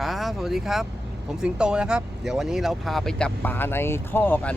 ครับ สวัสดีครับ ผมสิงโตนะครับ เดี๋ยววันนี้เราพาไปจับปลาในท่อกัน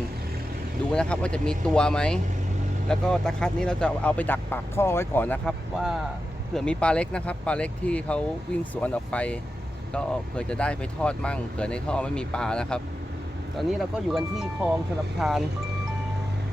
ดูนะครับว่าจะมีตัวไหม แล้วก็ตะคัดนี้เราจะเอาไปดักปากท่อไว้ก่อนนะครับ ว่าเผื่อมีปลาเล็กนะครับ ปลาเล็กที่เขาวิ่งสวนออกไป ก็เผื่อจะได้ไปทอดมั่ง เผื่อในท่อไม่มีปลานะครับ ตอนนี้เราก็อยู่กันที่คลองชลประทาน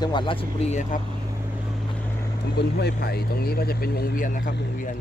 จังหวัดราชบุรีนะครับตำบลห้วยไผ่ ตรงนี้ก็จะเป็นวงเวียนนะครับ วงเวียน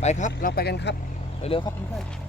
ไปครับ เราไปกันครับ เร็วๆครับเพื่อนๆ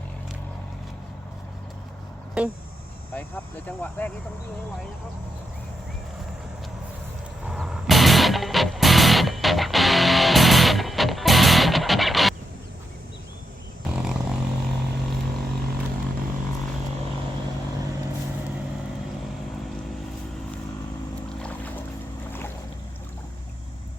ไปครับเดี๋ยวจังหวะแรกนี้ต้องวิ่งให้ไวนะครับ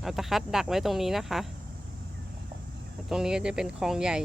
เอาตะคัดดักไว้ตรงนี้นะคะ ตรงนี้ก็จะเป็นคลองใหญ่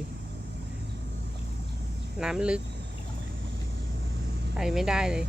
น้ำลึก ไปไม่ได้เลย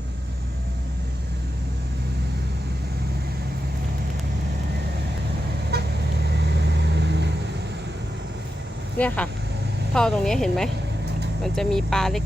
เนี่ยค่ะ ท่อตรงนี้เห็นไหม มันจะมีปลาเล็ก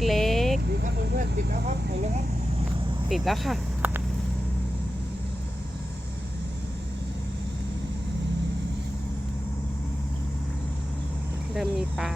ดีครับเพื่อนๆติดแล้วครับเห็นไหมครับๆติดแล้วค่ะ เริ่มมีปลา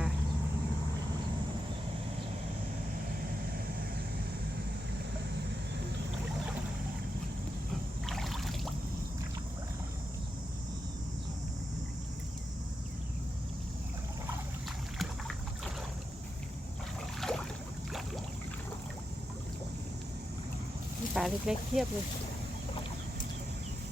เล็กๆเทียบเลย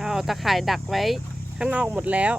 เอาตะข่ายดักไว้ข้างนอกหมดแล้ว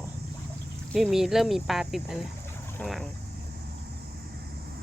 นี่มีเริ่มมีปลาติดอันนี้ข้างหลัง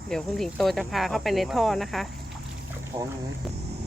เดี๋ยวคุณสิงโตจะพาเข้าไปในท่อนะคะพร้อมไหม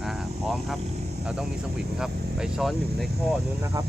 อ่าพร้อมครับ เราต้องมีสวิงครับ ไปช้อนอยู่ในท่อนู้นนะครับ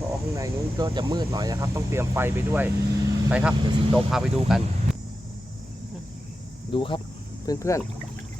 ท่อข้างในนู้นก็จะมืดหน่อยนะครับ ต้องเตรียมไฟไปด้วยไปครับเดี๋ยวสิงโตพาไปดูกัน ดูครับเพื่อน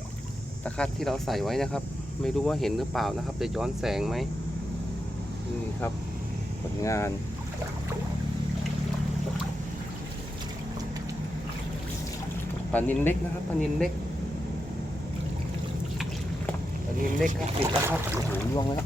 ๆตะคัดที่เราใส่ไว้นะครับ ไม่รู้ว่าเห็นหรือเปล่านะครับจะย้อนแสงไหมนี่ครับผลงานปลานินเล็กนะครับปลานินเล็กปลานินเล็กครับติดแล้วครับโอ้โหล่วงแล้ว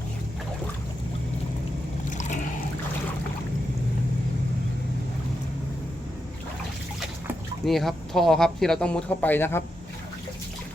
นี่ครับท่อครับที่เราต้องมุดเข้าไปนะครับ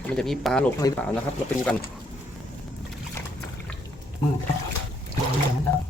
มันจะมีปลาหลบหรือเปล่านะครับ เราไปดูกันมืดครับ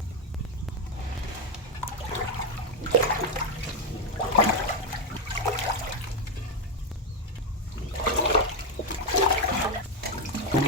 ตรง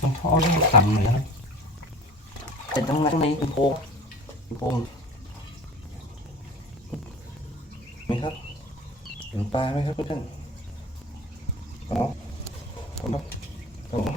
ตรงท่อต้องสั่งหน่อยนะครับแต่ตรงนั้นในโพรงโพรงไหมครับ เห็นปลาไหมครับเพื่อนๆอ๋อผมครับหม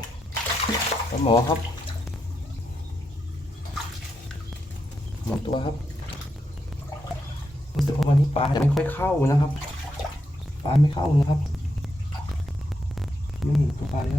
ผมหมอครับหมอตัวครับรู้สึกว่าวันนี้ปลาจะไม่ค่อยเข้านะครับ ปลาไม่เข้านะครับ ไม่เห็นตัวปลาเลย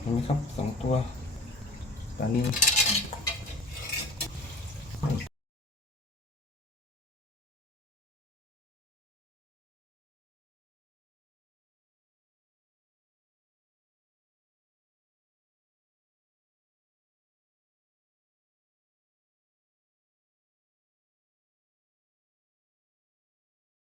เห็นไหมครับสองตัวปลานิน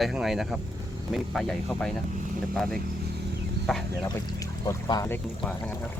ไปข้างในนะครับ ไม่มีปลาใหญ่เข้าไปนะมีแต่ปลาเล็กไปเดี๋ยวเราไปกดปลาเล็กดีกว่าทั้งนั้นครับ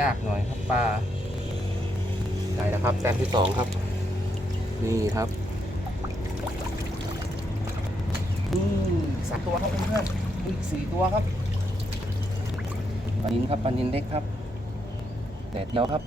ยากหน่อยครับปลาได้แล้วครับแต้มที่สองครับ นี่ครับนี่สามตัวครับเพื่อนๆอีกสี่ตัวครับปลานินครับปลานินเล็กครับแดดเดียวครับ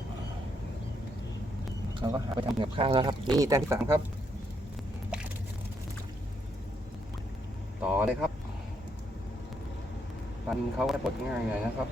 เราก็หาไปทำกับข้าวแล้วครับ นี่แต้มที่สามครับ ต่อเลยครับปันเขาจะปลดง่ายหน่อยนะครับ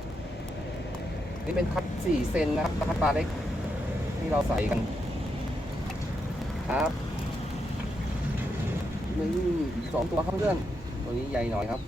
นี่เป็นคัดสี่เซนนะครับคัดปลาเล็กที่เราใส่กันครับนี่สองตัวครับเพื่อนตัวนี้ใหญ่หน่อยครับ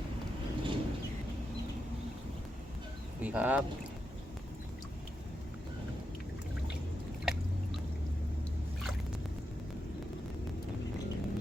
นี่ครับ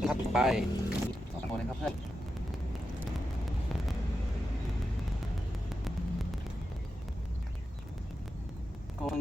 ครับไปสองตัวเลยครับเพื่อน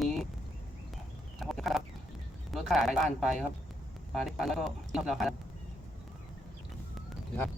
ก็วันนี้จะพบกับรถขายบ้านไปครับปลาเล็กปลาแล้วก็ยอดเราขายนี่ครับ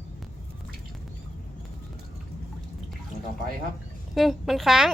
ตัวต่อไปครับอืมมันค้าง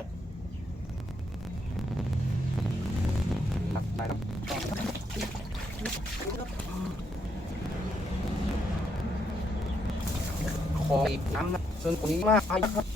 ครับได้ครับคออีกน้ำนะส่วนตรงนี้มากไปครับ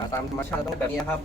ก็ตามธรรมชาติต้องแบบนี้ครับ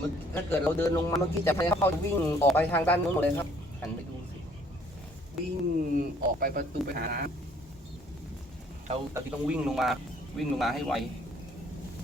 มันถ้าเกิดเราเดินลงมาเมื่อกี้จะพยายามเข้าวิ่งออกไปทางด้านนู้นหมดเลยครับหันไปดูสิวิ่งออกไปประตูไปหาน้ำเราตอนนี้ต้องวิ่งลงมา วิ่งลงมาให้ไว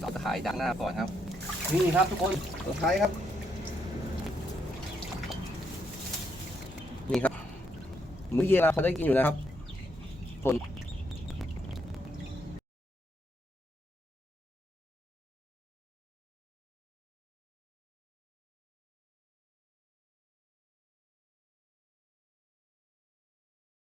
เราจะขายดักหน้าก่อนครับ นี่ครับทุกคนสุดท้ายครับ นี่ครับมื้อเย็นเราเขาได้กินอยู่นะครับ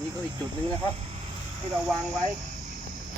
นี่ก็อีกจุดหนึ่งนะครับ ที่เราวางไว้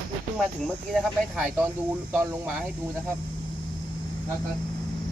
นี่เพิ่งมาถึงเมื่อกี้นะครับไม่ถ่ายตอนดูตอนลงมาให้ดูนะครับแล้วก็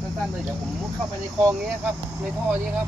สั้นๆเลยเดี๋ยวผมมุดเข้าไปในคลองนี้ครับ ในท่อนี้ครับ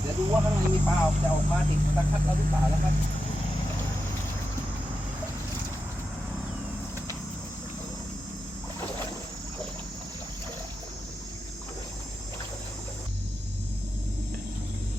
เดี๋ยวดูว่าข้างในมีปลาจะออกมาติดตะคัดเราหรือเปล่านะครับ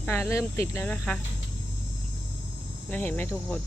ปลาเริ่มติดแล้วนะคะ เราเห็นไหมทุกคน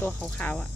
ตัวขาวๆอะ่ะ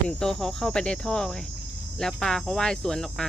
สิงโตเขาเข้าไปในท่อไง แล้วปลาเขาว่ายสวนออกมา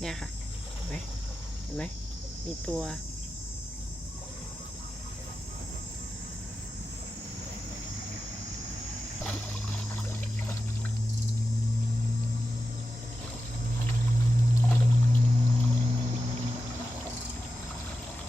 เนี่ยค่ะ เห็นไหมเห็นไหมมีตัว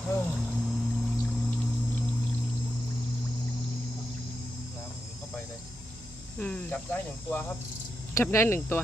น้ำหนีเข้าไปเลย อืม จับได้หนึ่งตัวครับ จับได้หนึ่งตัว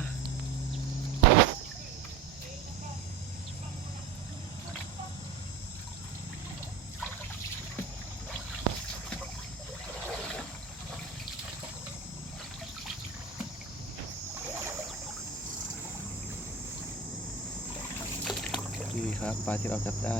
นี่ครับปลาที่เราจับได้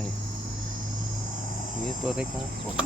นี่ตัวเล็กครับผม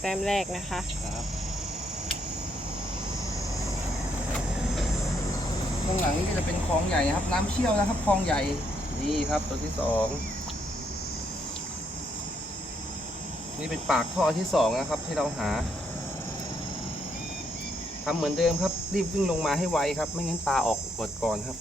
แต้มแรกนะคะ ครับ ข้างหลังนี่ก็จะเป็นคลองใหญ่นะครับ น้ำเชี่ยวนะครับคลองใหญ่นี่ครับตัวที่สองนี่เป็นปากท่อที่สองนะครับ ที่เราหาทำเหมือนเดิมครับ รีบวิ่งลงมาให้ไวครับ ไม่งั้นปลาออกหมดก่อนครับ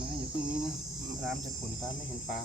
มาอย่าพึ่งนี้นะเอน้ำจะขุ่นฟ้าไม่เห็นปลา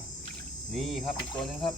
นี่ครับอีกตัวหนึงครับ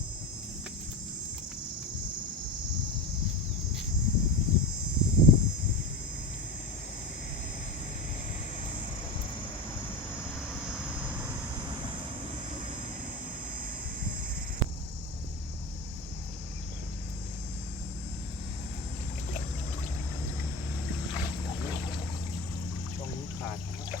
ตรงนี้ขาดนะครับ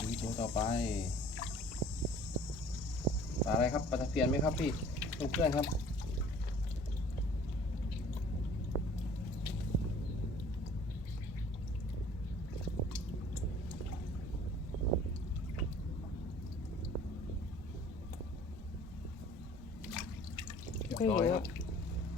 ดูตัวต่อไปปลาอะไรครับปลาตะเพียนไหมครับพี่เพื่อนๆครับไม่รู้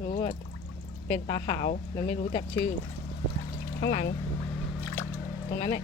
รู้ว่าเป็นปลาขาวแต่ไม่รู้จักชื่อ ข้างหลัง ตรงนั้นแหละ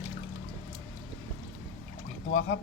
ตัวครับ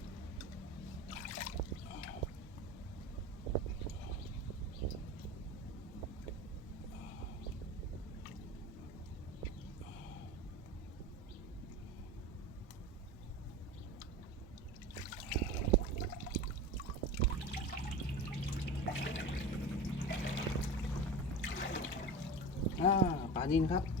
อ่าปลาดินครับ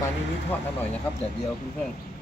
ปลานี้นี่ทอดอร่อยนะครับแต่เดียวเพื่อนๆ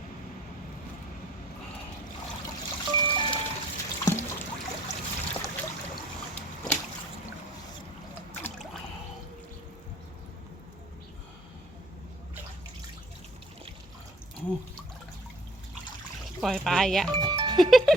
ปล่อยปลาอีกอะ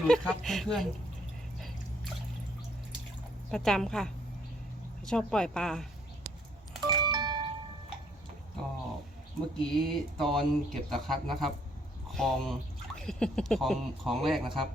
หลุดครับเพื่อนประจำค่ะ ชอบปล่อยปลา มื่อกี้ตอนเก็บตะคัดนะครับคลองคลองคลองแรกนะครับ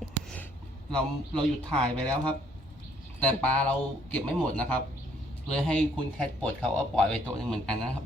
เราเราหยุดถ่ายไปแล้วครับ แต่ปลาเราเก็บไม่หมดนะครับ เลยให้คุณแคทปลดเขาเอาปล่อยไปตัวหนึงเหมือนกันนะครับ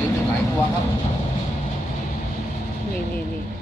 นี่จะหลายตัวครับนี่นี่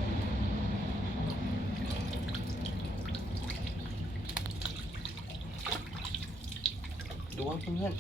ดูครับเพื่อน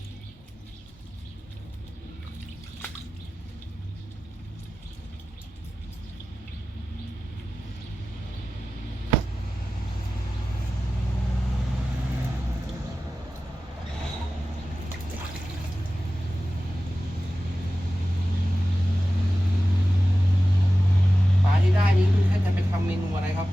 ปลาที่ได้นี้คุณแค่จะไปทำเมนูอะไรครับ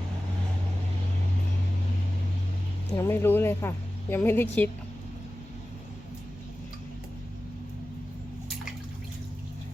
ยังไม่รู้เลยค่ะ ยังไม่ได้คิด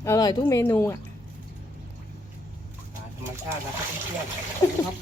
อร่อยทุกเมนูอะปลาธรรมชาตินะครับเพื่อนๆครับ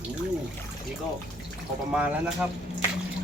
อู้นี่ก็พอประมาณแล้วนะครับ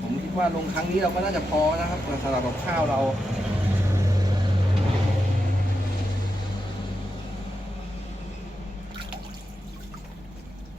ผมคิดว่าลงครั้งนี้เราก็น่าจะพอนะครับสำหรับกับข้าวเรา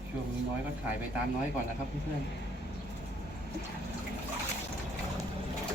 ช่วงนี้น้อยก็ถ่ายไปตามน้อยก่อนนะครับเพื่อนๆ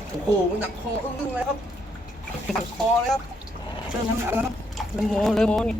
โอ้โหมันหนักคออึ้งๆเลยครับหนักคอเลยครับ เริ่มน้ำหนักแล้วครับเริ่มโมเริ่มโมนี่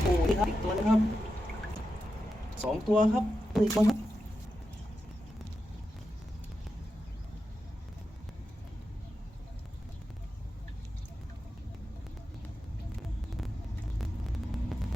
โอ้นี่ครับอีกตัวนะครับสองตัวครับอีกตัวครับ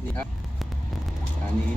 นี่ครับอันนี้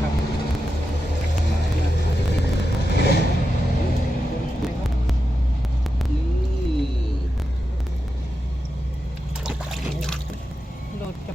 ครับไม้มาขายที่นี่ครับ นี่ โดดจะ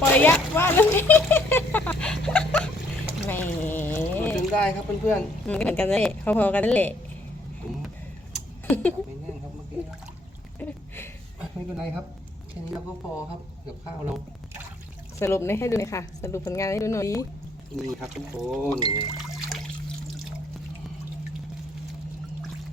ปล่อยอีกอะจะปล่อยอีกอะว่าแล้วแหมมันดึงได้ครับเพื่อนมันก็เหมือนกันเลยพอๆกันนั่นแหละๆผมไม่แน่นครับเมื่อกี้ไม่เป็นไรครับแค่นี้เราก็พอครับกับข้าวเรา สรุปให้ดูหน่อยค่ะ สรุปผลงานให้ดูหน่อยนี่ครับทุกคน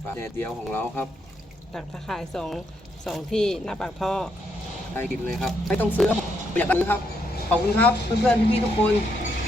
ปลาแดดเดียวของเราครับ ตักตะข่ายสองสองที่หน้าปากท่อได้กินเลยครับ ไม่ต้องซื้อครับประหยัดตังค์ครับ ขอบคุณครับเพื่อนๆพี่ๆทุกคน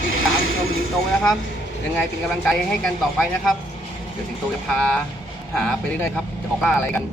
ติดตามชมสิงโตนะครับ ยังไงเป็นกำลังใจให้กันต่อไปนะครับ เดี๋ยวสิงโตจะพาหาไปเรื่อยๆครับ จะออกล่าอะไรกัน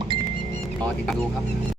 รอติดตามดูครับ